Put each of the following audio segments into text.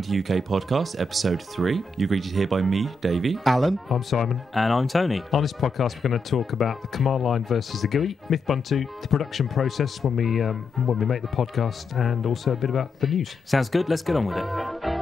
Ubuntu UK podcast, episode 3. You're greeted here by me, Davey. Alan. I'm Simon. And I'm Tony. On this podcast, we're going to talk about the command line versus the GUI, Mythbuntu, the production process when we um, when we make the podcast, and also a bit about the news. Sounds good. Let's get on with it.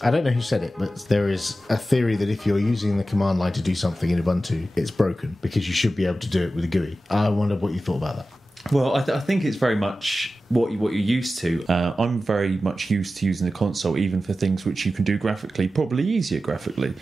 I don't know who said it, but there is a theory that if you're using the command line to do something in Ubuntu, it's broken because you should be able to do it with a GUI. I wonder what you thought about that. Well, I, th- I think it's very much what you, what you're used to. Uh, I'm very much used to using the console, even for things which you can do graphically, probably easier graphically.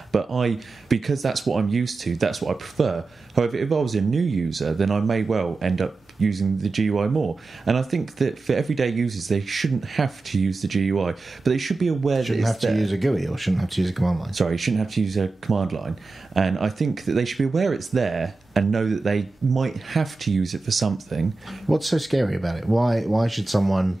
But I, because that's what I'm used to, that's what I prefer. However, if I was a new user, then I may well end up using the GUI more. And I think that for everyday users, they shouldn't have to use the GUI, but they should be aware that Shouldn't that have to there. use a GUI or shouldn't have to use a command line. sorry, shouldn't have to use a command line. And I think that they should be aware it's there and know that they might have to use it for something. What's so scary about it? Why why should someone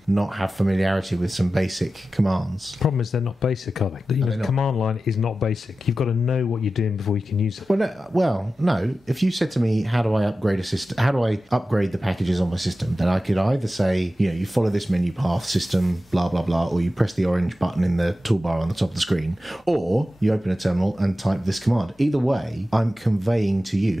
not have familiarity with some basic commands? Problem is, they're not basic, are they? You know, they not? command line is not basic. You've got to know what you're doing before you can use it. Well, no, well, no. If you said to me, "How do I upgrade a system? How do I upgrade the packages on my system?" Then I could either say, you know, you follow this menu path, system, blah blah blah, or you press the orange button in the toolbar on the top of the screen, or you open a terminal and type this command. Either way, I'm conveying to you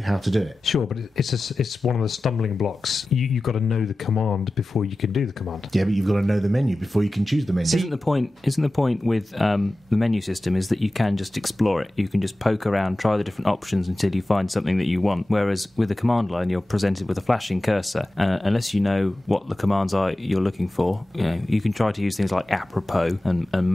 how to do it. Sure, but it's a, it's one of the stumbling blocks. You, you've got to know the command before you can do the command. Yeah, but you've got to know the menu before you can choose the menu. Isn't the point? Isn't the point with um, the menu system is that you can just explore it? You can just poke around, try the different options until you find something that you want. Whereas with the command line, you're presented with a flashing cursor. Uh, unless you know what the commands are you're looking for, you know, you can try to use things like apropos and, and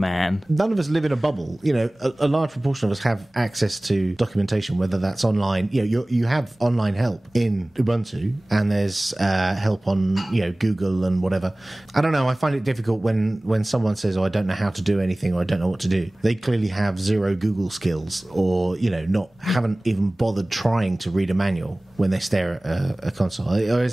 man. none of us live in a bubble. You know, a, a large proportion of us have access to documentation, whether that's online. You know, you you have online help in Ubuntu, and there's uh, help on you know Google and whatever. I don't know. I find it difficult when when someone says, "Oh, I don't know how to do anything," or "I don't know what to do." They clearly have zero Google skills, or you know, not haven't even bothered trying to read a manual when they stare at a, a console. Or is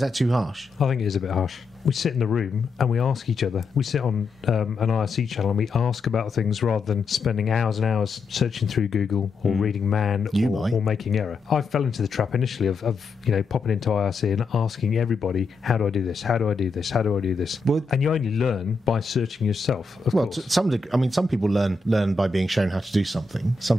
that too harsh? I think it is a bit harsh. We sit in the room and we ask each other. We sit on um, an IRC channel and we ask about things rather than spending hours and hours searching through Google or reading man or, or making error. I fell into the trap initially of, of you know popping into IRC and asking everybody, "How do I do this? How do I do this? How do I do this?" Well- and you only learn by searching yourself. Of Well, course. to some degree, I mean, some people learn learn by being shown how to do something. Some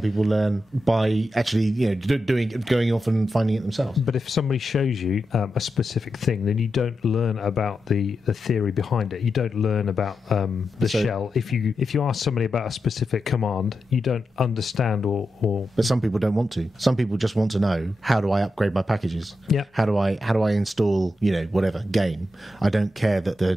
people learn by actually, you know, do, doing going off and finding it themselves. But if somebody shows you um, a specific thing, then you don't learn about the, the theory behind it. You don't learn about um, the So- shell. If you if you ask somebody about a specific command, you don't understand or, or But some people don't want to. Some people just want to know how do I upgrade my packages? Yeah. How do I how do I install you know whatever game? I don't care that the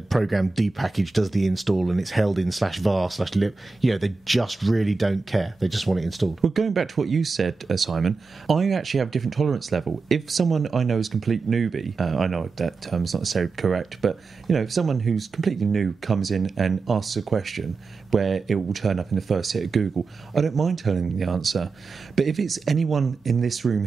program dpkg does the install and it's held in slash var slash lib. You know they just really don't care. They just want it installed. Well, going back to what you said, uh, Simon, I actually have a different tolerance level. If someone I know is complete newbie, uh, I know that term is not necessarily correct, but you know, if someone who's completely new comes in and asks a question where it will turn up in the first hit of Google, I don't mind telling them the answer. But if it's anyone in this room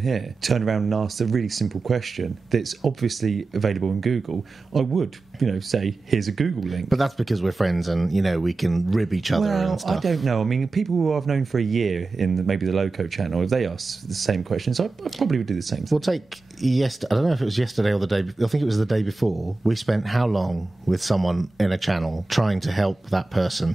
here turn around and ask a really simple question that's obviously available in Google, I would, you know, say, "Here's a Google link." But that's because we're friends and you know we can rib each other Well, and stuff. I don't know. I mean, people who I've known for a year in the, maybe the Loco channel, if they ask the same questions, I, I probably would do the same. We'll take yesterday. I don't know if it was yesterday or the day. Before I think it was the day before. We spent how long with someone in a channel trying to help that person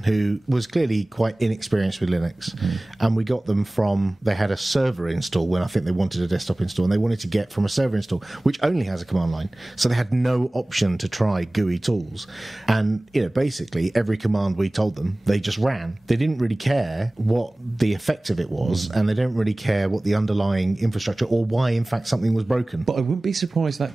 who was clearly quite inexperienced with Linux, hmm. and we got them from. They had a server install when I think they wanted a desktop install, and they wanted to get from a server install which only has a command line, so they had no option to try GUI tools, and you know basically every command we told them they just ran. They didn't really care what the effect of it was, hmm. and they don't really care what the underlying infrastructure or why in fact something was broken. But I wouldn't be surprised that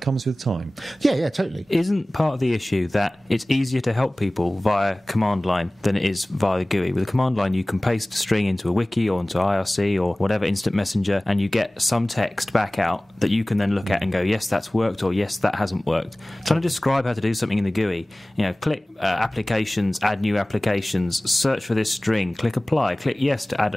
comes with time. Yeah, yeah, totally. Isn't part of the issue that it's easier to help people via command line than it is via the GUI? With a command line, you can paste a string into a wiki or into IRC or whatever instant messenger, and you get some text back out that you can then look at and go, yes, that's worked, or yes, that hasn't worked. Trying to describe how to do something in the GUI, you know, click uh, applications, add new applications, search for this string, click apply, click yes to add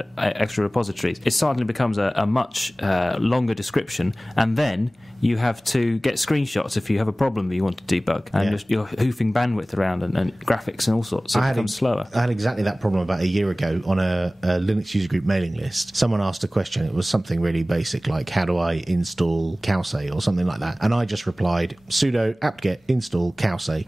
uh, extra repositories. It suddenly becomes a, a much uh, longer description, and then you have to get screenshots if you have a problem that you want to debug, and Yeah. you're, hoofing bandwidth around and, and graphics and all sorts. So it I had becomes slower. I had exactly that problem about a year ago on a, a Linux user group mailing list. Someone asked a question. It was something really basic, like how do I install Cowsay or something like that. And I just replied sudo apt-get install Cowsay,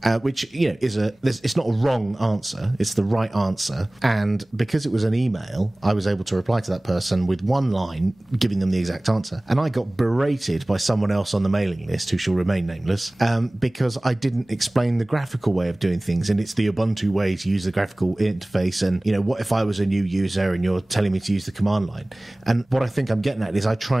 uh, which you know is a. It's not a wrong answer. It's the right answer. And because it was an email, I was able to reply to that person with one line, giving them the exact answer. And I got berated by someone else on the mailing list, who shall remain nameless, um, because I didn't explain the graphical way of doing things. And it's the Ubuntu way to use the graphical interface. And, you know, what if I was a new user and you're telling me to use the command line? And what I think I'm getting at is I try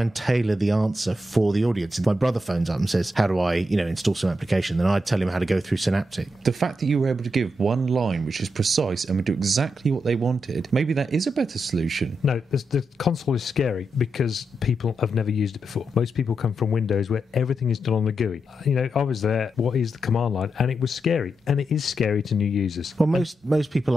and tailor the answer for the audience. If my brother phones up and says, How do I, you know, install some application? Then I'd tell him how to go through Synaptic. The fact that you were able to give one line which is precise and would do exactly what they wanted, maybe that is a better solution. No, the console is scary because people have never used it before. Most people come from Windows where everything is done on the GUI. You know, I was there, what is the command line? And it was scary. And it is scary to new users. Well, most most people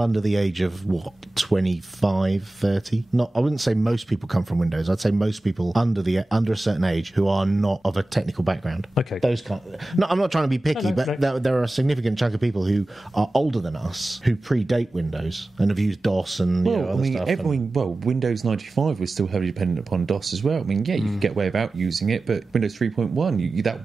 under the age of what 25, 30. Not, I wouldn't say most people come from Windows. I'd say most people under the under a certain age who are not of a technical background. Okay. those kind. No, I'm not trying to be picky, No, no, but no. There, there are a significant chunk of people who are older than us who predate Windows and have used DOS and you know, Well, I mean, stuff. and- everyone, well, Windows 95 was still heavily dependent upon DOS as well. I mean, yeah, you could get away without using it, but Windows 3.1, you, you- that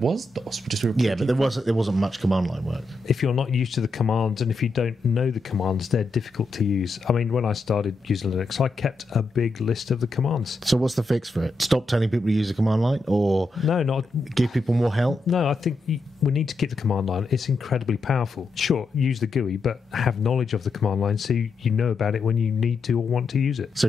was DOS. Just a yeah, but there wasn't there wasn't much command line work. if you're not used to the commands and if you don't know the commands, they're difficult to use. I mean, when I started using Linux, I kept a big list of the commands. So what's the fix for it? Stop telling people to use the command line, or No, not give people more help? no. I think y- we need to keep the command line. It's incredibly powerful. Sure, use the GUI, but have knowledge of the command line so you, you know about it when you need to or want to use it. So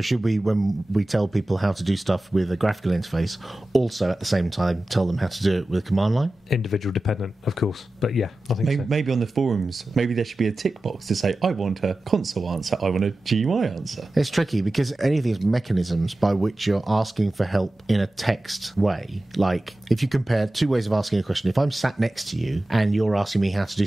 should we, when we tell people how to do stuff with a graphical interface, also at the same time tell them how to do it with a command line? Individual dependent, of course, but yeah, I think Maybe, so. maybe on the forums, maybe there should be a tick box to say, I want a console answer, I want a GUI answer. It's tricky because any of these mechanisms by which you're asking for help in a text way, like if you compare two ways of asking a question, if I'm sat next to you and you're asking me how to do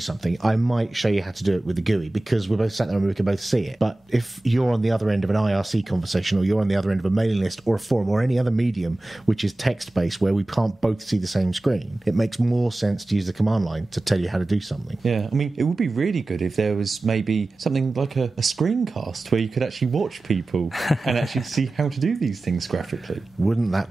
something, I might show you how to do it with the GUI because we're both sat there and we can both see it. But if you're on the other end of an IRC conversation or you're on the other end of a mailing list or a forum or any other medium which is text based where we can't both see the same screen, it makes more sense to use the command line to tell you how to do something. Yeah, I mean, it would be really good if there was maybe something like a, a screencast where you could actually watch people and actually see how to do these things graphically. Wouldn't that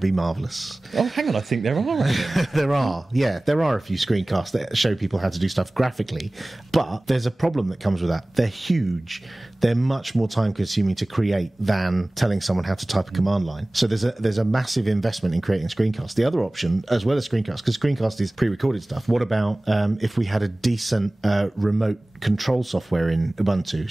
be marvellous? Oh, hang on, I think there are. there are, yeah, there are a few screencasts that show people how to do stuff graphically, but there's a problem that comes with that. They're huge. They're much more time consuming to create than telling someone how to type a command line. So there's a there's a massive investment in creating screencasts. The other option, as well as screencasts, because screencast is pre-recorded stuff. What about um, if we had a decent uh, remote control software in Ubuntu,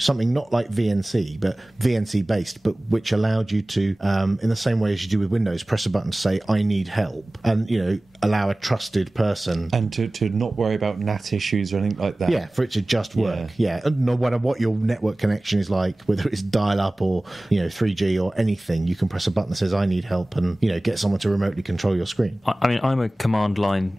something not like VNC, but VNC based, but which allowed you to, um, in the same way as you do with Windows, press a button to say "I need help," and you know allow a trusted person. and to, to not worry about NAT issues or anything like that. Yeah, for it to just work. Yeah. and no matter what your network connection is like, whether it's dial up or you know 3G or anything, you can press a button that says "I need help" and you know get someone to remotely control your screen. I mean, I'm a command line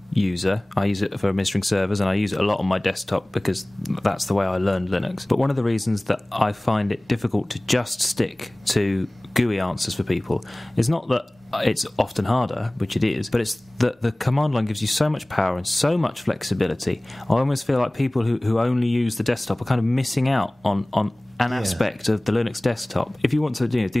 user. I use it for administering servers, and I use it a lot on my desktop because that's the way I learned Linux. But one of the reasons that I find it difficult to just stick to GUI answers for people is not that it's often harder, which it is, but it's that the command line gives you so much power and so much flexibility. I almost feel like people who, who only use the desktop are kind of missing out on, on an aspect of the Linux desktop. If you want to you know, do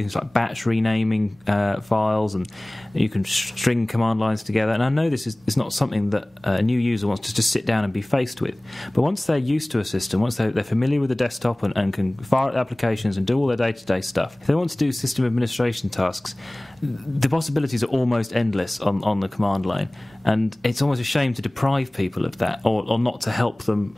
things like batch renaming uh, files and you can string command lines together, and I know this is, is not something that a new user wants to just sit down and be faced with, but once they're used to a system, once they're, they're familiar with the desktop and, and can fire out applications and do all their day to day stuff, if they want to do system administration tasks, the possibilities are almost endless on, on the command line, and it's almost a shame to deprive people of that or, or not to help them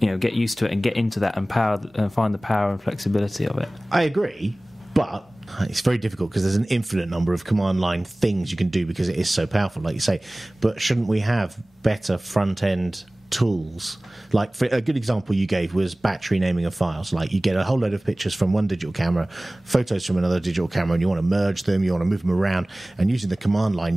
you know get used to it and get into that and power and find the power and flexibility of it. I agree, but it's very difficult because there's an infinite number of command line things you can do because it is so powerful, like you say. But shouldn't we have better front end tools. Like for a good example you gave was batch renaming of files. Like you get a whole load of pictures from one digital camera, photos from another digital camera, and you want to merge them, you want to move them around, and using the command line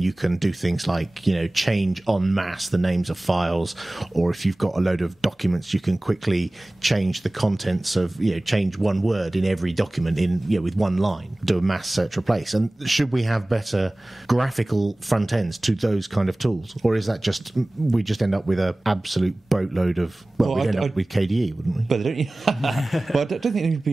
you can do things like you know change en masse the names of files, or if you've got a load of documents, you can quickly change the contents of you know change one word in every document in you know with one line, do a mass search replace. And should we have better graphical front ends to those kind of tools, or is that just we just end up with a absolute boatload of well, Well, we'd I- end I- up with KDE, wouldn't we? But they don't. well, I don't don't think they need to be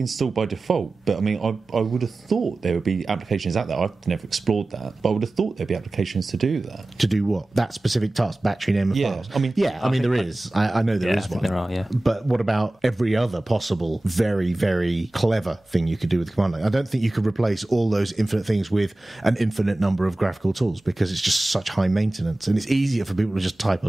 installed by default. But I mean, I, I would have thought there would be applications out there. I've never explored that, but I would have thought there'd be applications to do that. to do what? That specific task, batch rename of Yeah, files. I mean- yeah, I, I mean think- there is. I, I know there is Yeah, I think one. there are, yeah. But what about every other possible, very, very clever thing you could do with the command line? I don't think you could replace all those infinite things with an infinite number of graphical tools because it's just such high maintenance and it's easier for people to just type a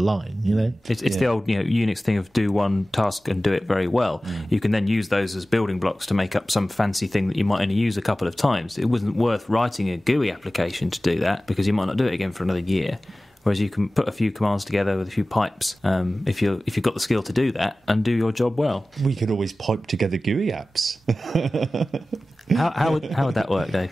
line. You know. It's, it's the old you know Unix thing of do one task and do it very well. You can then use those as building blocks to make up some fancy thing that you might only use a couple of times. It wasn't worth writing a GUI application to do that because you might not do it again for another year. Whereas you can put a few commands together with a few pipes um, if you if you've got the skill to do that and do your job well. We could always pipe together GUI apps. How, how would how would that work, Dave?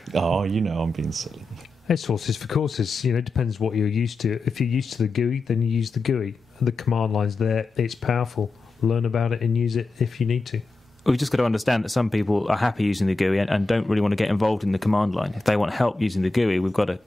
oh, you know, I'm being silly. It's horses for courses. You know, it depends what you're used to. If you're used to the GUI, then you use the GUI. The command line's there. It's powerful. Learn about it and use it if you need to. We've just got to understand that some people are happy using the GUI and, and don't really want to get involved in the command line. If they want help using the GUI, we've got to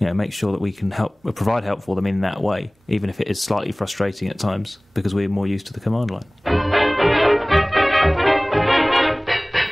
you know, make sure that we can help provide help for them in that way, even if it is slightly frustrating at times because we're more used to the command line.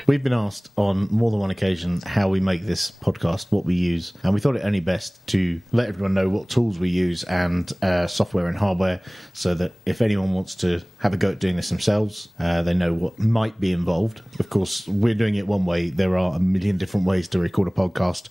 We've been asked on more than one occasion how we make this podcast, what we use, and we thought it only best to let everyone know what tools we use and uh, software and hardware, so that if anyone wants to have a go at doing this themselves, uh, they know what might be involved. Of course, we're doing it one way. There are a million different ways to record a podcast,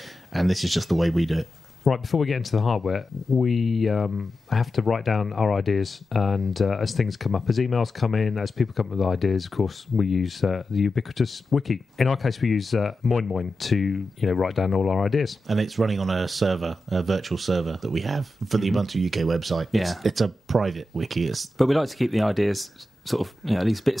and this is just the way we do it. Right, before we get into the hardware, we um, have to write down our ideas, and uh, as things come up, as emails come in, as people come up with ideas, of course, we use uh, the ubiquitous wiki. In our case, we use uh, Moin Moin to you know write down all our ideas. And it's running on a server, a virtual server that we have for the Ubuntu UK website. It's, Yeah. it's a private wiki. It's But we like to keep the ideas sort of you know, at least a bit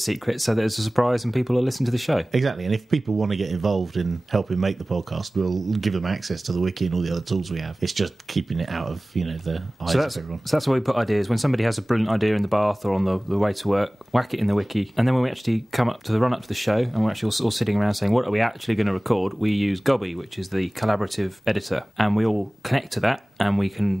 secret so there's a surprise and people will listen to the show. Exactly, and if people want to get involved in helping make the podcast, we'll give them access to the wiki and all the other tools we have. It's just keeping it out of you know the eyes So that's, of everyone. so that's where we put ideas. When somebody has a brilliant idea in the bath or on the, the way to work, whack it in the wiki. And then when we actually come up to the run up to the show and we're actually all, all sitting around saying, what are we actually going to record? We use Gobby, which is the collaborative editor. And we all connect to that and we can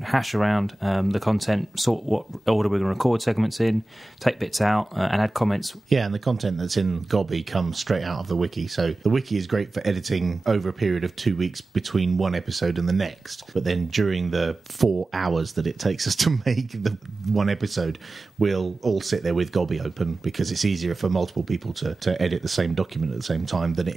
hash around um, the content, sort what order we're going to record segments in, take bits out, uh, and add comments. Yeah, and the content that's in Gobby comes straight out of the wiki. So the wiki is great for editing over a period of two weeks between one episode and the next. But then during the four hours that it takes us to make the one episode, we'll all sit there with Gobby open because it's easier for multiple people to, to edit the same document at the same time than it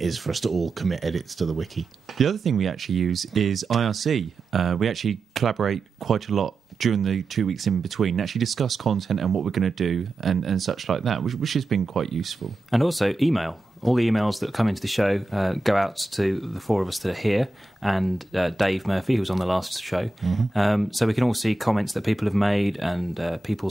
is for us to all commit edits to the wiki. The other thing we actually use is IRC. Uh, we actually collaborate quite a lot during the two weeks in between, and actually discuss content and what we're going to do and, and such like that, which, which has been quite useful. And also email. All the emails that come into the show uh, go out to the four of us that are here and uh, Dave Murphy, who was on the last show. Um, so we can all see comments that people have made and uh, people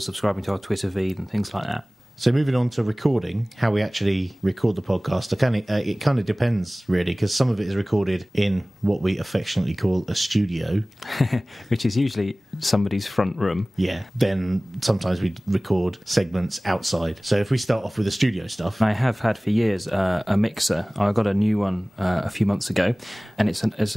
subscribing to our Twitter feed and things like that. So moving on to recording, how we actually record the podcast, I kind of, uh, it kind of depends really, because some of it is recorded in what we affectionately call a studio. Which is usually somebody's front room. Yeah. Then sometimes we record segments outside. So if we start off with the studio stuff, I have had for years uh, a mixer. I got a new one uh, a few months ago, and it's, an, it's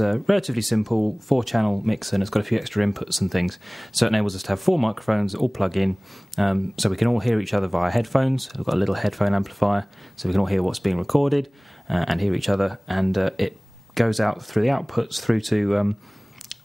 a relatively simple four channel mixer, and it's got a few extra inputs and things. So it enables us to have four microphones all plug in, um, so we can all hear each other via headphones. We've got a little headphone amplifier, so we can all hear what's being recorded uh, and hear each other, and uh, it goes out through the outputs through to. Um,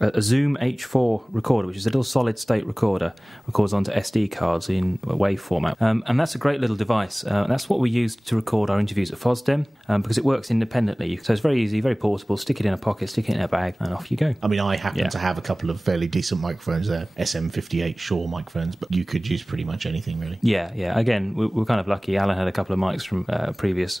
a Zoom H4 recorder, which is a little solid state recorder, records onto SD cards in WAV format. Um, and that's a great little device. Uh, that's what we use to record our interviews at FOSDEM um, because it works independently. So it's very easy, very portable. Stick it in a pocket, stick it in a bag, and off you go. I mean, I happen Yeah. to have a couple of fairly decent microphones there, SM58 Shure microphones, but you could use pretty much anything really. Yeah, yeah. Again, we, we're kind of lucky. Alan had a couple of mics from uh, a previous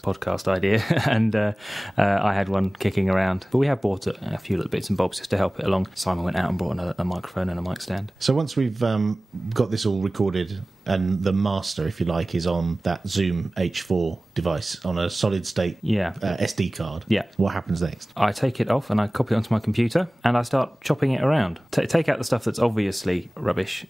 podcast idea, and uh, uh, I had one kicking around. But we have bought a, a few little bits and bobs just to help it along. Simon went out and brought another, a microphone and a mic stand. So once we've um, got this all recorded and the master, if you like, is on that Zoom H4 device on a solid state Yeah. uh, SD card. Yeah. What happens next? I take it off and I copy it onto my computer and I start chopping it around. Ta take out the stuff that's obviously rubbish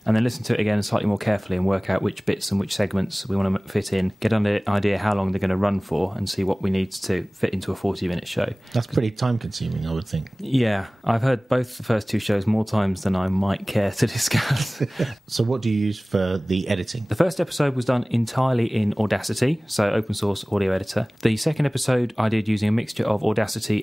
and then listen to it again slightly more carefully and work out which bits and which segments we want to fit in, get an idea how long they're going to run for and see what we need to fit into a 40 minute show. That's pretty time consuming, I would think. Yeah, I've heard both the first two shows more times than I might care to discuss. So, what do you use for the editing? The first episode was done entirely in Audacity, so open source audio editor. The second episode I did using a mixture of Audacity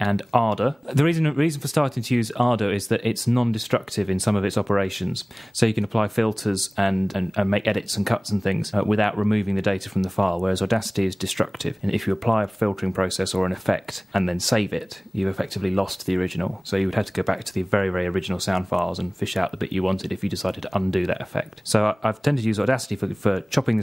and Ardour. The reason reason for starting to use Ardour is that it's non-destructive in some of its operations, so you can apply filters and, and, and make edits and cuts and things uh, without removing the data from the file. Whereas Audacity is destructive, and if you apply a filtering process or an effect and then save it, you've effectively lost the original. So you would have to go back to the very very original sound files and fish out the bit you wanted if you decided to undo that effect. So I've tended to use Audacity for, for chopping the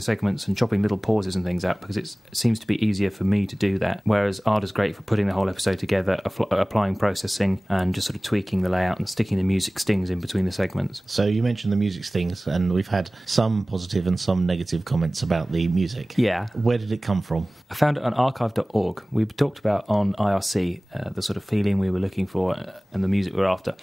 segments and chopping little pauses and things out because it's, it seems to be easier for me to do that. Whereas Ardour's great for putting the whole episode together, appl- applying processing, and just sort of tweaking the layout and sticking the music stings in between the segments. So, you mentioned the music stings, and we've had some positive and some negative comments about the music. Yeah. Where did it come from? I found it on archive.org. We talked about on IRC uh, the sort of feeling we were looking for uh, and the music we were after.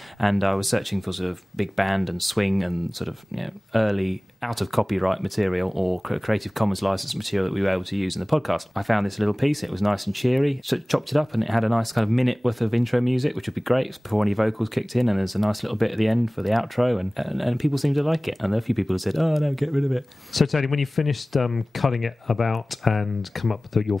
And I was searching for sort of big band and swing and sort of you know, early out of copyright material or Creative Commons licensed material that we were able to use in the podcast. I found this little piece. It was nice and cheery. So chopped it up and it had a nice kind of minute worth of intro music, which would be great before any vocals kicked in. And there's a nice little bit at the end for the outro. And, and, and people seem to like it. And there are a few people who said, oh, no, get rid of it. So, Tony, when you finished um, cutting it about and come up with your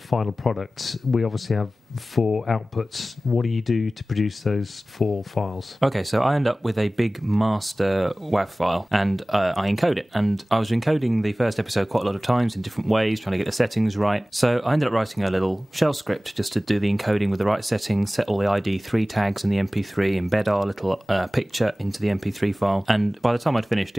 final product, we obviously have four outputs. What do you do to produce those four files? Okay, so I end up with a big master WAV file and uh, I encode it. And I was encoding the first episode quite a lot of times in different ways, trying to get the settings right. So I ended up writing a little shell script just to do the encoding with the right settings, set all the ID3 tags in the MP3, embed our little uh, picture into the MP3 file. And by the time I'd finished,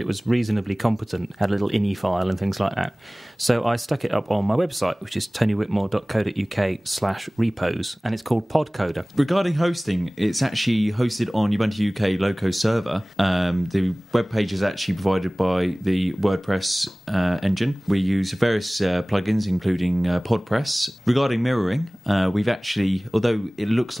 it was reasonably competent, had a little ini file and things like that. So I stuck it up on my website, which is tonywhitmore.co.uk slash repos, and it's called Podcoder. Regarding hosting, it's actually hosted on Ubuntu UK Loco server. Um, the web page is actually provided by the WordPress uh, engine. We use various uh, plugins, including uh, PodPress. Regarding mirroring, uh, we've actually, although it looks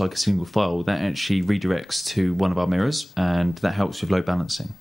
like a single file, that actually redirects to one of our mirrors, and that helps with load balancing.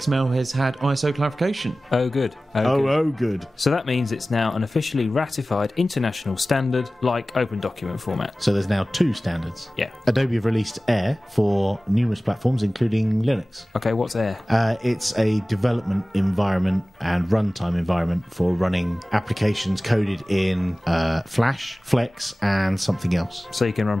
OOXML has had ISO clarification. Oh, good. Oh, good. oh, good. So that means it's now an officially ratified international standard like Open Document format. So, there's now two standards. Yeah. Adobe have released Air for numerous platforms, including Linux. Okay, what's Air? Uh, it's a development environment and runtime environment for running applications coded in uh, Flash, Flex, and something else. So you can run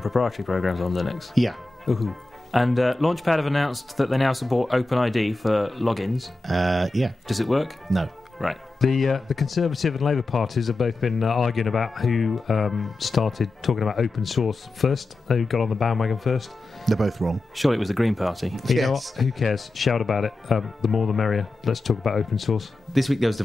proprietary programs on Linux. Yeah. Ooh. And uh, Launchpad have announced that they now support OpenID for logins. Uh, yeah. Does it work? No. Right. The uh, the Conservative and Labour parties have both been uh, arguing about who um, started talking about open source first, who got on the bandwagon first. They're both wrong. Surely it was the Green Party. But You know Yes. what? Who cares? Shout about it. Um, the more the merrier. Let's talk about open source. This week there was the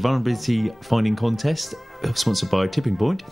vulnerability finding contest, uh, sponsored by Tipping Point,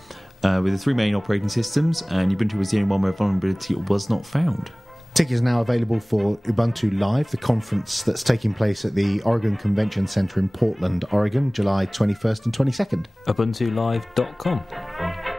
uh, with the three main operating systems, and Ubuntu was the only one where vulnerability was not found. Tickets now available for Ubuntu Live, the conference that's taking place at the Oregon Convention Center in Portland, Oregon, July 21st and 22nd. UbuntuLive.com.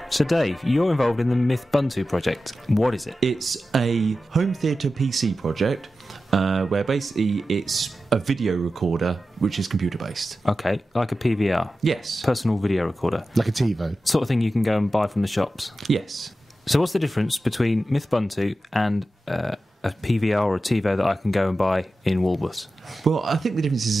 So, Dave, you're involved in the Mythbuntu project. What is it? It's a home theatre PC project uh, where basically it's a video recorder which is computer based. Okay, like a PVR, Yes. personal video recorder, Like a TiVo. sort of thing you can go and buy from the shops. Yes. So, what's the difference between Mythbuntu and uh, a PVR or a TiVo that I can go and buy in Woolworths? Well, I think the difference is,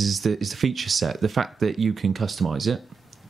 is, the, is the feature set, the fact that you can customize it,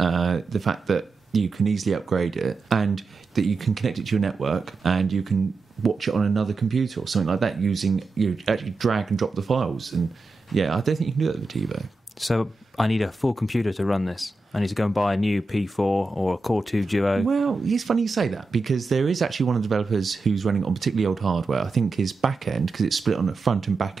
uh, the fact that you can easily upgrade it, and that you can connect it to your network and you can watch it on another computer or something like that using you actually drag and drop the files. And yeah, I don't think you can do that with TiVo. So, I need a full computer to run this. I need to go and buy a new P4 or a Core 2 Duo. Well, it's funny you say that because there is actually one of the developers who's running on particularly old hardware. I think his back end, because it's split on a front and back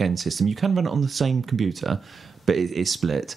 end system. You can run it on the same computer, but it, it's split.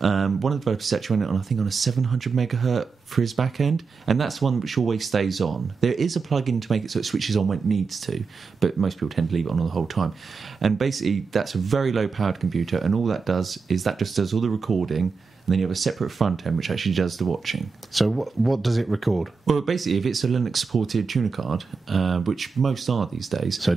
Um, one of the developers actually running it on, I think, on a 700 megahertz for his back end, and that's one which always stays on. There is a plug-in to make it so it switches on when it needs to, but most people tend to leave it on the whole time. And basically, that's a very low-powered computer, and all that does is that just does all the recording, and then you have a separate front end which actually does the watching. So what what does it record? Well, basically, if it's a Linux supported tuner card, uh, which most are these days, So a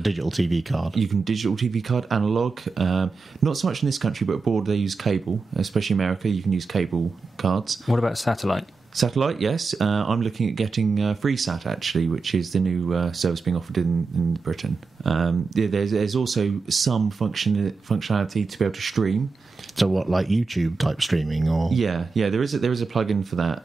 digital TV card. you can digital TV card, analog. Um, not so much in this country, but abroad they use cable, especially America. You can use cable cards. What about satellite? Satellite, yes. Uh, I'm looking at getting uh, FreeSat actually, which is the new uh, service being offered in, in Britain. Um, yeah, there's, there's also some function functionality to be able to stream. So what, like YouTube type streaming or? Yeah, yeah, there is a, there is a plugin for that.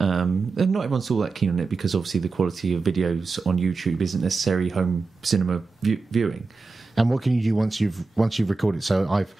Um, and not everyone's all that keen on it because obviously the quality of videos on YouTube isn't necessarily home cinema view- viewing. And what can you do once you've once you've recorded? So I've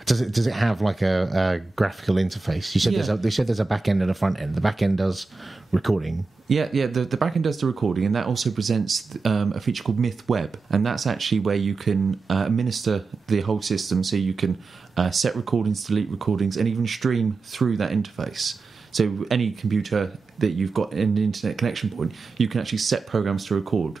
does it does it have like a, a graphical interface? You said there's a, they said there's a back end and a front end. The back end does recording. Yeah, yeah. The, the back end does the recording, and that also presents um, a feature called Myth Web, and that's actually where you can uh, administer the whole system, so you can uh, set recordings, delete recordings, and even stream through that interface. So any computer that you've got an internet connection point, you can actually set programs to record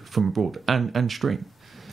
from abroad and, and stream.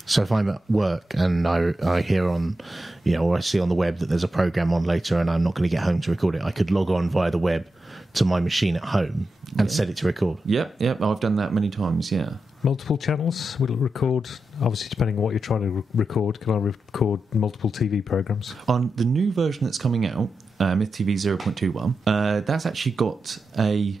So if I'm at work and I, I hear on, you know, or I see on the web that there's a program on later and I'm not going to get home to record it, I could log on via the web to my machine at home and set it to record. Yep, yep. I've done that many times. Yeah. Multiple channels will it record? Obviously, depending on what you're trying to re- record, can I record multiple TV programs? on the new version that's coming out, uh, MythTV 0.21, uh, that's actually got a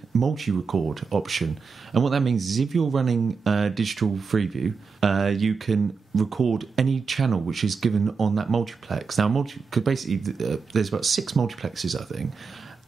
multi-record option. And what that means is if you're running uh, digital Freeview, uh, you can record any channel which is given on that multiplex. Now, multi- cause basically, uh, there's about six multiplexes, I think,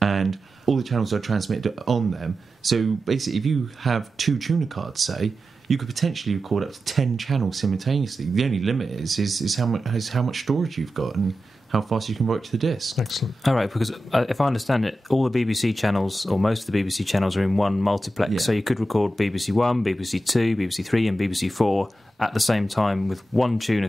and all the channels are transmitted on them. So basically, if you have two tuner cards, say, you could potentially record up to ten channels simultaneously. The only limit is is, is how much is how much storage you've got and how fast you can write to the disk. Excellent. All right, because uh, if I understand it, all the BBC channels, or most of the BBC channels, are in one multiplex. Yeah. So you could record BBC One, BBC Two, BBC Three, and BBC Four at the same time with one tuner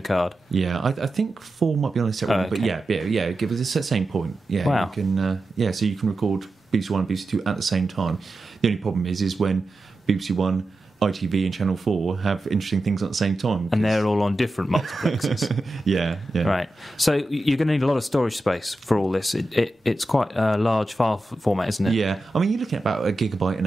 card. Yeah, I, I think four might be on a separate Oh, one, but okay. yeah, yeah, yeah. Give us the same point. Yeah, Wow. you can. Uh, yeah, so you can record BBC One and BBC Two at the same time. The only problem is, is when BBC One, ITV, and Channel Four have interesting things at the same time. And they're all on different multiplexes. yeah, yeah, right. So you're going to need a lot of storage space for all this. It, it, it's quite a large file format, isn't it? Yeah, I mean, you're looking at about a gigabyte an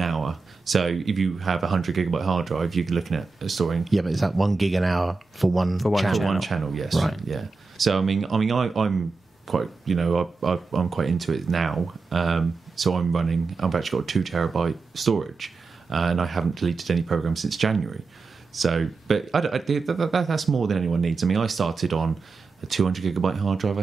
hour. So if you have a hundred gigabyte hard drive, you're looking at storing Yeah, but is that one gig an hour for one For one channel? for one channel. Yes, Right. Yeah. So I mean, I mean, I, I'm quite, you know, I, I, I'm quite into it now. Um, so I'm running. I've actually got two terabyte storage, uh, Uh, and I haven't deleted any programs since January. So, but I, I, that, that, that's more than anyone needs. I mean, I started on a 200 gigabyte hard drive, I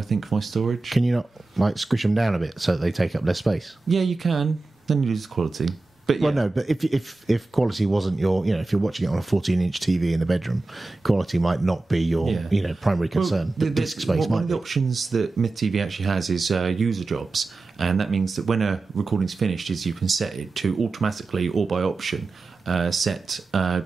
think, for my storage. Can you not like squish them down a bit so that they take up less space? Yeah, you can. Then you lose the quality. But yeah. Well, no, but if if if quality wasn't your, you know, if you're watching it on a 14 inch TV in the bedroom, quality might not be your, Yeah. you know, primary concern. Well, the- the- disk space one might of the be. options that MythTV actually has is uh, user jobs, and that means that when a recording's finished, is you can set it to automatically or by option uh, set uh,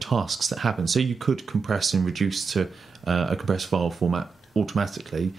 tasks that happen. So you could compress and reduce to uh, a compressed file format automatically,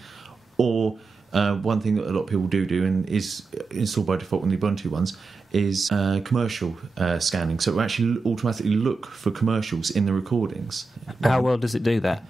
or uh, one thing that a lot of people do do and is installed by default on the Ubuntu ones is uh, commercial uh, scanning. So it will actually automatically look for commercials in the recordings How well does it do that?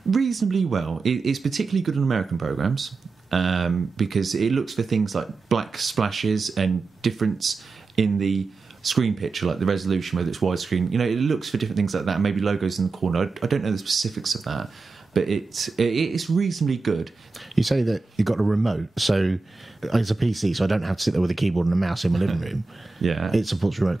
reasonably well. It, it's particularly good on American programs um, because it looks for things like black splashes and difference in the screen picture, like the resolution, whether it's widescreen. You know, it looks for different things like that. Maybe logos in the corner. I, I don't know the specifics of that, but it's it, it's reasonably good. You say that you've got a remote, so it's a PC, so I don't have to sit there with a keyboard and a mouse in my living room. Yeah. It supports remote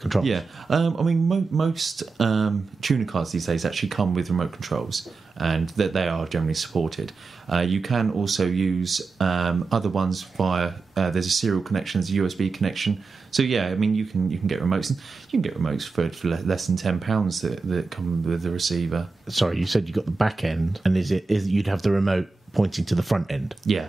control. Yeah, um, I mean, mo- most um, tuner cards these days actually come with remote controls, and that they are generally supported. Uh, you can also use um, other ones via. Uh, there's a serial connection, there's a USB connection. So yeah, I mean, you can you can get remotes, and you can get remotes for, for less than ten pounds that, that come with the receiver. Sorry, you said you got the back end, and is it is you'd have the remote pointing to the front end. Yeah,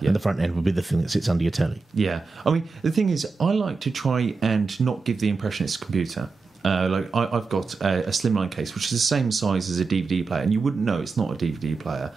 yeah. And the front end would be the thing that sits under your telly. Yeah, I mean the thing is, I like to try and not give the impression it's a computer. Uh, like I, I've got a, a slimline case, which is the same size as a DVD player, and you wouldn't know it's not a DVD player.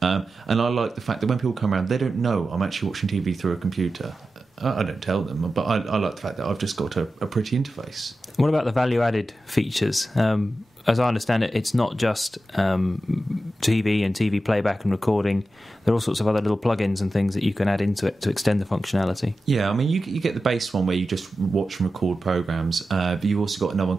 Um, and I like the fact that when people come around, they don't know I'm actually watching TV through a computer. I, don't tell them, but I, I like the fact that I've just got a, a pretty interface. What about the value added features? Um, as I understand it, it's not just um, TV and TV playback and recording. There are all sorts of other little plugins and things that you can add into it to extend the functionality. Yeah, I mean, you, you get the base one where you just watch and record programs, uh, but you've also got another one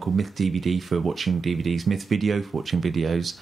called Myth DVD for watching DVDs, Myth Video for watching videos.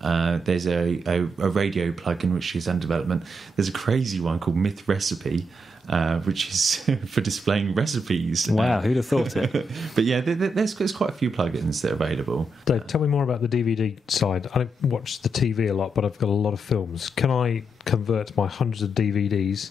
Uh, there's a, a, a radio plugin which is under development. There's a crazy one called Myth Recipe, uh, which is for displaying recipes. Wow, who'd have thought it? but yeah, there, there- there's, there's quite a few plugins that are available. Dave, tell me more about the DVD side. I don't watch the TV a lot, but I've got a lot of films. Can I convert my hundreds of DVDs,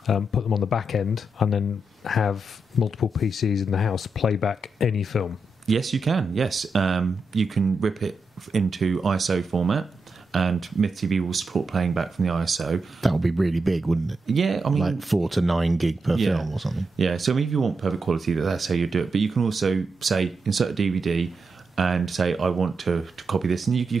um, put them on the back end, and then have multiple PCs in the house play back any film? Yes, you can. Yes, um, you can rip it into ISO format, and Myth TV will support playing back from the ISO. That would be really big, wouldn't it? Yeah, I mean, like four to nine gig per Yeah. film or something. Yeah, so I mean, if you want perfect quality, that's how you do it. But you can also say insert a DVD and say I want to, to copy this, and you, you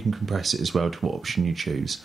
can compress it as well to what option you choose.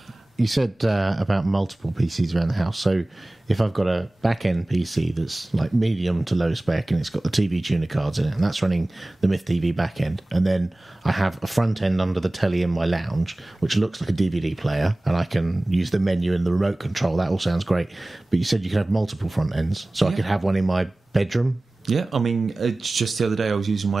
You said uh, about multiple PCs around the house. So if I've got a back end PC that's like medium to low spec and it's got the TV tuner cards in it, and that's running the Myth TV back end, and then I have a front end under the telly in my lounge, which looks like a DVD player, and I can use the menu and the remote control. That all sounds great. But you said you could have multiple front ends, so I could have one in my bedroom. Yeah, I mean, it's just the other day I was using my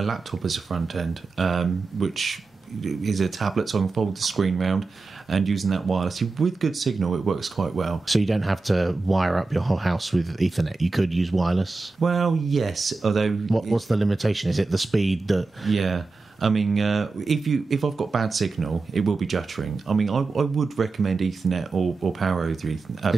laptop as a front end, um, which is a tablet, so I can fold the screen round and using that wirelessly with good signal, it works quite well. So you don't have to wire up your whole house with Ethernet. You could use wireless. Well, yes, although What, what's the limitation? Is it the speed that Yeah, I mean, uh, if you if I've got bad signal, it will be juttering. I mean, I, I would recommend Ethernet or, or power over Ethernet. Uh, uh,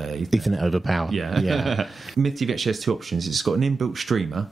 Ethernet. Ethernet over power? Yeah, yeah. Myth TV actually has two options. It's got an inbuilt streamer.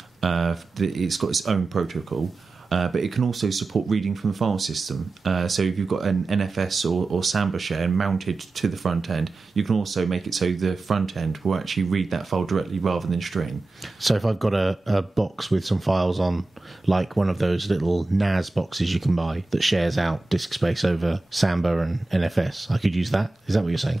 Uh, it's got its own protocol. Uh, but it can also support reading from the file system. Uh, so if you've got an NFS or, or Samba share mounted to the front end, you can also make it so the front end will actually read that file directly rather than stream. So if I've got a, a box with some files on, like one of those little NAS boxes you can buy that shares out disk space over Samba and NFS, I could use that. Is that what you're saying?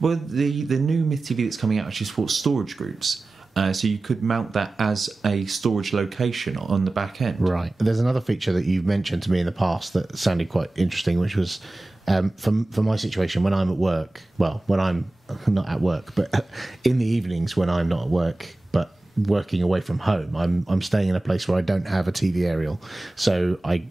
Well, the the new Myth TV that's coming out actually supports storage groups, uh, so you could mount that as a storage location on the back end. Right. There's another feature that you've mentioned to me in the past that sounded quite interesting, which was um, for for my situation when I'm at work. Well, when I'm not at work, but in the evenings when I'm not at work, but working away from home, I'm I'm staying in a place where I don't have a TV aerial, so I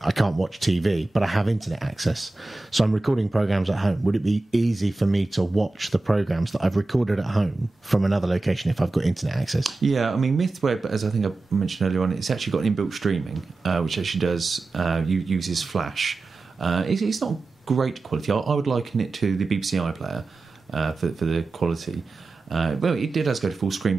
I can't watch TV, but I have internet access. So I'm recording programs at home. Would it be easy for me to watch the programs that I've recorded at home from another location if I've got internet access? Yeah, I mean MythWeb, as I think I mentioned earlier on, it's actually got inbuilt streaming, uh, which actually does uh, uses Flash. Uh, it's, it's not great quality. I, I would liken it to the BBC iPlayer uh, for for the quality. Uh, well, it, it does go to full screen,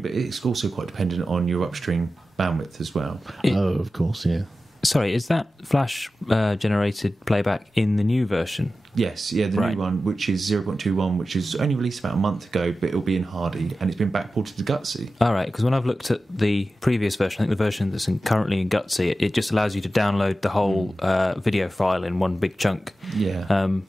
but it's also quite dependent on your upstream bandwidth as well. It- oh, of course, yeah. Sorry, is that Flash uh, generated playback in the new version? Yes, yeah, the Right. new one, which is 0.21, which is only released about a month ago, but it'll be in Hardy, and it's been backported to Gutsy. All right, because when I've looked at the previous version, I think the version that's in, currently in Gutsy, it, it just allows you to download the whole uh, video file in one big chunk, Yeah. um,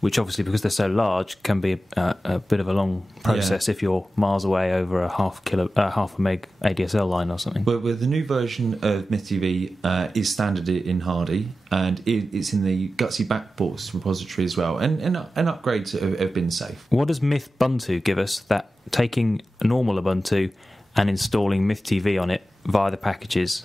which obviously, because they're so large, can be a, a bit of a long process if you're miles away over a half kilo, uh, half a meg ADSL line or something. But with the new version of MythTV uh, is standard in Hardy, and it, it's in the Gutsy backports repository as well, and and, and upgrades have, have been safe. What does MythBuntu give us that taking normal Ubuntu and installing MythTV on it via the packages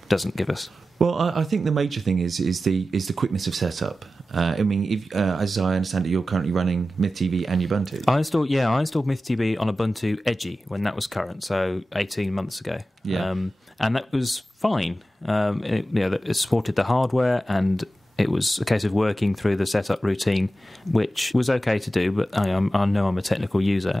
doesn't give us? Well, I, I think the major thing is is the is the quickness of setup. Uh, I mean, if, uh, as I understand it, you're currently running MythTV and Ubuntu. I installed, yeah, I installed MythTV on Ubuntu Edgy when that was current, so 18 months ago. Yeah. Um, and that was fine. Um, it, you know, it supported the hardware and It was a case of working through the setup routine, which was okay to do, but I, I know I'm a technical user.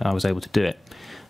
I was able to do it.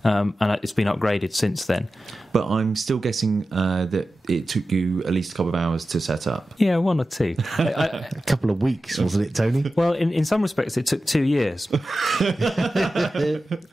Um, and it's been upgraded since then. But I'm still guessing uh, that it took you at least a couple of hours to set up. Yeah, one or two. a couple of weeks, wasn't it, Tony? well, in, in some respects, it took two years.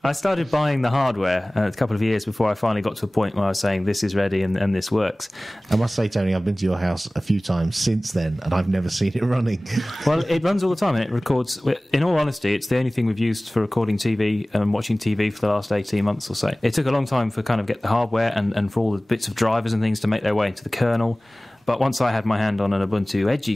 I started buying the hardware uh, a couple of years before I finally got to a point where I was saying, this is ready and, and this works. I must say, Tony, I've been to your house a few times since then, and I've never seen it running. Well, it runs all the time and it records. In all honesty, it's the only thing we've used for recording TV and watching TV for the last 18 months or so. It took a long time for kind of get the hardware and, and for all the bits of drivers and things to make their way into the kernel. But once I had my hand on an Ubuntu Edgy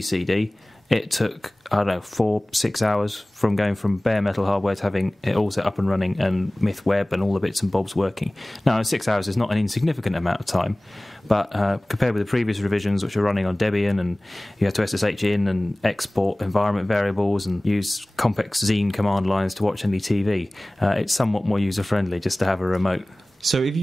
CD, it took, I don't know, four, six hours from going from bare metal hardware to having it all set up and running and Myth Web and all the bits and bobs working. Now, six hours is not an insignificant amount of time, but uh, compared with the previous revisions, which are running on Debian and you had to SSH in and export environment variables and use complex xine command lines to watch any TV, uh, it's somewhat more user friendly just to have a remote. So, if you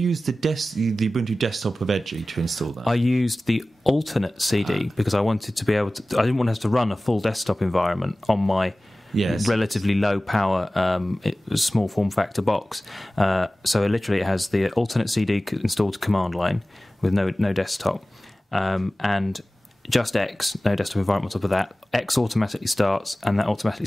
use the, des- the Ubuntu desktop of Edgy to install that, I used the alternate CD because I wanted to be able to. I didn't want to have to run a full desktop environment on my Yes. relatively low power, um, small form factor box. Uh, so literally, it has the alternate CD installed to command line with no no desktop, um, and just X, no desktop environment on top of that. X automatically starts, and that automatically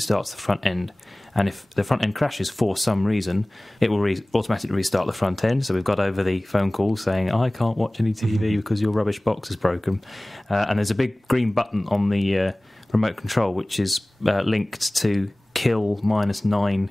starts the front end. And if the front end crashes for some reason, it will re- automatically restart the front end. So we've got over the phone call saying, I can't watch any TV because your rubbish box is broken. Uh, and there's a big green button on the uh, remote control which is uh, linked to kill minus nine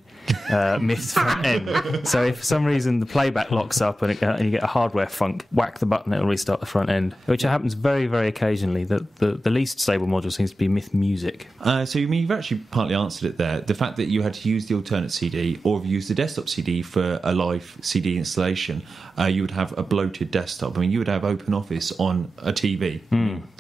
uh, myth front end. So if for some reason the playback locks up and, it, uh, and you get a hardware funk, whack the button, it'll restart the front end, which happens very, very occasionally. The, the, the least stable module seems to be MythMusic. Uh, so, I mean, you've actually partly answered it there. The fact that you had to use the alternate CD or use the desktop CD for a live CD installation, uh, you would have a bloated desktop. I mean, you would have OpenOffice on a TV.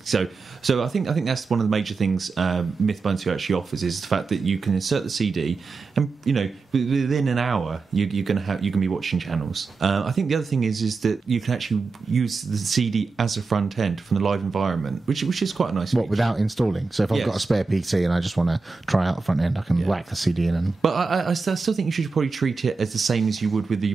So, so I think I think that's one of the major things um, Mythbuntu actually offers is the fact that you can insert the CD, and you know wi- within an hour you, you're going to have you can be watching channels. Uh, I think the other thing is is that you can actually use the CD as a front end from the live environment, which which is quite a nice. What, feature. without installing? So if I've Yes. got a spare PC and I just want to try out the front end, I can Yeah. whack the CD in and. But I, I- I still, I still think you should probably treat it as the same as you would with the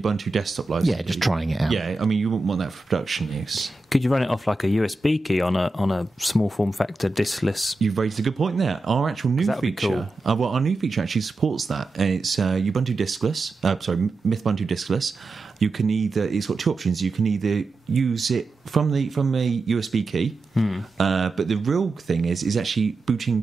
Ubuntu desktop license. Yeah, just trying it out. Yeah, I mean, you wouldn't want that for production use. Could you run it off like a USB key on a on a small form factor diskless? You've raised a good point there. Our actual new That would be feature, uh, well, our new feature actually supports that, and it's uh, Ubuntu diskless. Uh, sorry, Mythbuntu diskless. You can either it's got two options. You can either use it from the from a USB key, Hmm. uh, but the real thing is is actually booting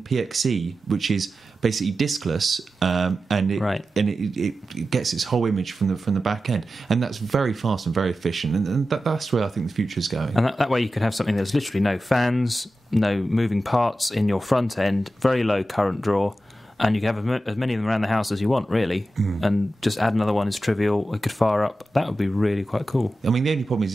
PXE, which is basically diskless, um, and it Right. and it, it, it gets its whole image from the from the back end, and that's very fast and very efficient, and, and that, that's where I think the future is going. And that, that way you can have something that's literally no fans, no moving parts in your front end, very low current draw, and you can have as many of them around the house as you want, really. And just add another one is trivial. It could fire up. That would be really quite cool. I mean, the only problem is,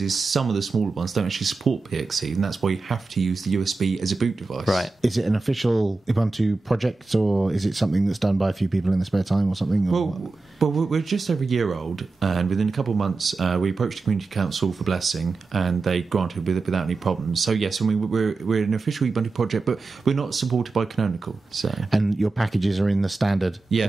is some of the smaller ones don't actually support PXE, and that's why you have to use the USB as a boot device. Right. Is it an official Ubuntu project, or is it something that's done by a few people in the spare time, or something? or what? Well, well, we're we're just over a year old, and within a couple of months, uh, we approached the community council for blessing, and they granted with it without any problems. So yes, I mean we're we're an official Ubuntu project, but we're not supported by Canonical. So and your packages are in the standard Yeah.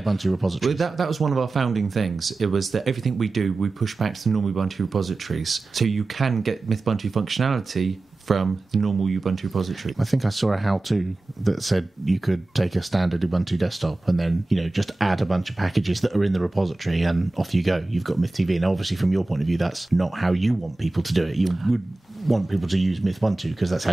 Ubuntu repository. Well, that, that was one of our founding things. It was that everything we do, we push back to the normal Ubuntu repositories. So you can get Mythbuntu functionality from the normal Ubuntu repository. I think I saw a how-to that said you could take a standard Ubuntu desktop and then you know just add a bunch of packages that are in the repository and off you go. You've got MythTV, and obviously from your point of view, that's not how you want people to do it. You would want people to use Mythbuntu because that's how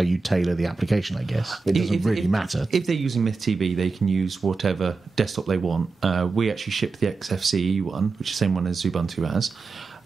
you tailor the application. I guess it doesn't If- really if- matter. If they're using MythTV, they can use whatever desktop they want. Uh, we actually ship the XFCE one, which is the same one as Ubuntu has.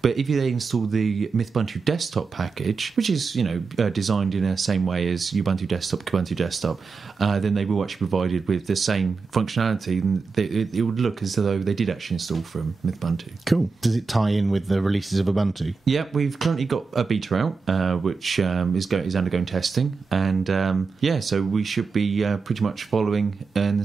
But if they install the Mythbuntu desktop package, which is you know uh, designed in the same way as Ubuntu desktop, Kubuntu desktop, uh, then they will actually be provided with the same functionality, and they, it, it would look as though they did actually install from Mythbuntu. Cool. Does it tie in with the releases of Ubuntu? Yeah, we've currently got a beta out, uh, which um, is, go- is undergoing testing, and um, yeah, so we should be uh, pretty much following in the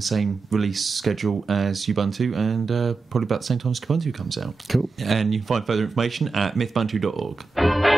same release schedule as Ubuntu, and uh, probably about the same time as Kubuntu comes out. Cool. And you can find further information at mythbuntu.org.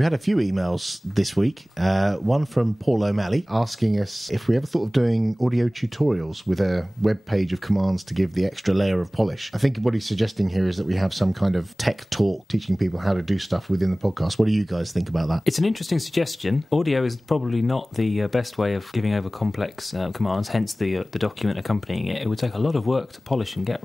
We've had a few emails this week. Uh, one from Paul O'Malley asking us if we ever thought of doing audio tutorials with a web page of commands to give the extra layer of polish. I think what he's suggesting here is that we have some kind of tech talk teaching people how to do stuff within the podcast. What do you guys think about that? It's an interesting suggestion. Audio is probably not the uh, best way of giving over complex uh, commands, hence the uh, the document accompanying it. It would take a lot of work to polish and get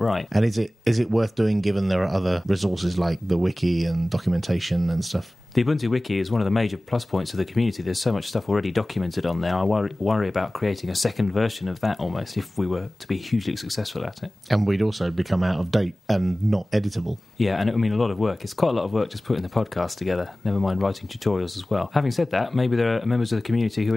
right. And is it is it worth doing given there are other resources like the wiki and documentation and stuff? The Ubuntu Wiki is one of the major plus points of the community. There's so much stuff already documented on there. I worry, worry about creating a second version of that almost if we were to be hugely successful at it. And we'd also become out of date and not editable. Yeah, and it, I mean a lot of work. It's quite a lot of work just putting the podcast together. Never mind writing tutorials as well. Having said that, maybe there are members of the community who are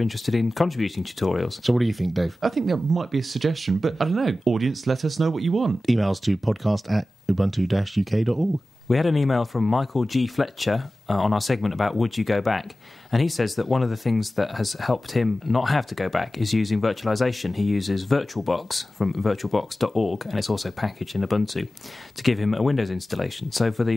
interested in contributing tutorials. So what do you think, Dave? I think that might be a suggestion, but I don't know. Audience, let us know what you want. Emails to podcast at ubuntu-uk.org. We had an email from Michael G. Fletcher uh, on our segment about would you go back, and he says that one of the things that has helped him not have to go back is using virtualization. He uses VirtualBox from virtualbox.org, and it's also packaged in Ubuntu to give him a Windows installation. So for the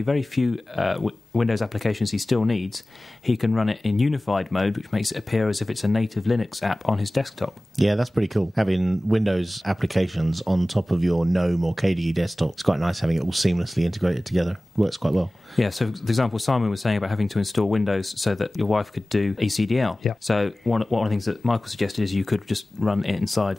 very few uh, Windows applications he still needs, he can run it in unified mode, which makes it appear as if it's a native Linux app on his desktop. Yeah, that's pretty cool. Having Windows applications on top of your GNOME or KDE desktop, it's quite nice having it all seamlessly integrated together. Works quite well. Yeah, so the example Simon was saying about having to install Windows so that your wife could do ECDL. Yeah. So one, one of the things that Michael suggested is you could just run it inside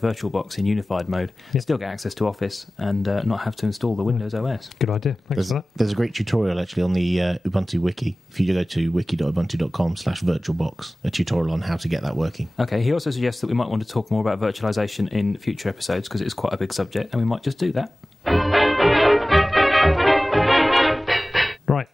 VirtualBox in unified mode, Yeah. still get access to Office, and uh, not have to install the Windows OS. Good idea. Thanks There's, for that. there's a great tutorial actually on the uh, Ubuntu wiki. If you go to wiki.ubuntu.com slash virtualbox, a tutorial on how to get that working. Okay, he also suggests that we might want to talk more about virtualization in future episodes because it's quite a big subject, and we might just do that.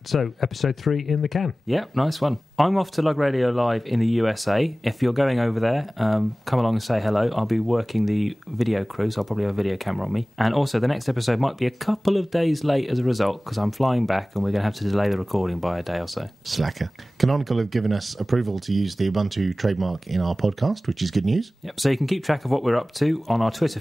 So episode three in the can. Yeah, nice one. I'm off to LugRadio Live in the USA. If you're going over there, um, come along and say hello. I'll be working the video crew, so I'll probably have a video camera on me. And also, the next episode might be a couple of days late as a result because I'm flying back and we're going to have to delay the recording by a day or so. Slacker. Canonical have given us approval to use the Ubuntu trademark in our podcast, which is good news. Yep. So you can keep track of what we're up to on our Twitter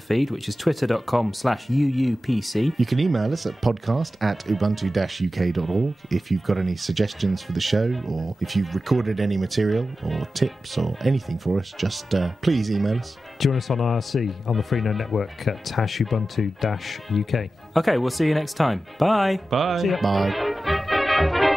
feed, which is twitter.com slash UUPC. You can email us at podcast at ubuntu-uk.org if you've got any suggestions for the show or if you've recorded any material or tips or anything for us, just uh, please email us. Join us on IRC on the Freenode network at hashubuntu-uk. Okay, we'll see you next time. Bye. Bye. See ya. Bye.